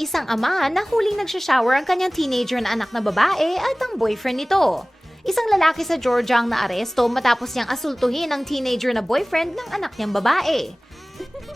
Isang ama na huling nagsha-shower ang kanyang teenager na anak na babae at ang boyfriend nito. Isang lalaki sa Georgia ang naaresto matapos niyang asultuhin ang teenager na boyfriend ng anak niyang babae.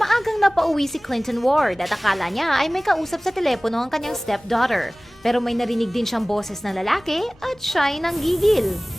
Maagang napauwi si Clinton Ward at akala niya ay may kausap sa telepono ang kanyang stepdaughter. Pero may narinig din siyang boses ng lalaki at siya ay nanggigil.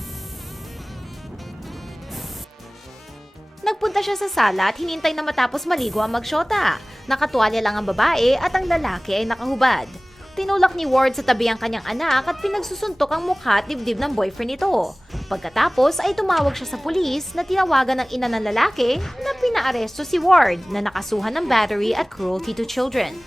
Nagpunta siya sa sala at hinintay na matapos maligo ang magsyota. Nakatuwalya lang ang babae at ang lalaki ay nakahubad. Tinulak ni Ward sa tabi ang kanyang anak at pinagsusuntok ang mukha at dibdib ng boyfriend nito. Pagkatapos ay tumawag siya sa pulis na tinawagan ng ina ng lalaki na pinaaresto si Ward na nakasuhan ng battery at cruelty to children.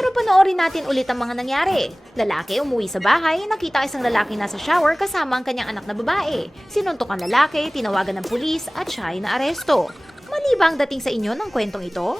Pero panoorin natin ulit ang mga nangyari. Lalaki umuwi sa bahay, nakita isang lalaki nasa shower kasama ang kanyang anak na babae. Sinuntok ang lalaki, tinawagan ng pulis at siya ay naaresto. Mali ba ang dating sa inyo ng kwentong ito?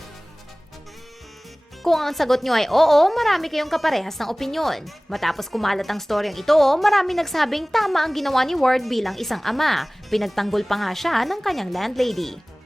Kung ang sagot nyo ay oo, marami kayong kaparehas ng opinyon. Matapos kumalat ang storyang ito, marami nagsabing tama ang ginawa ni Ward bilang isang ama. Pinagtanggol pa nga siya ng kanyang landlady.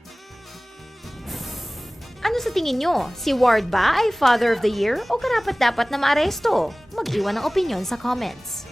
Sa tingin nyo? Si Ward ba ay Father of the Year o karapat dapat na maaresto? Mag-iwan ng opinion sa comments.